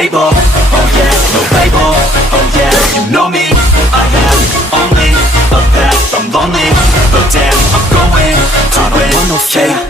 I'm oh yeah, no label, oh yeah, you know me, I have only a path, I'm lonely, but damn, I'm going. To I don't want no love,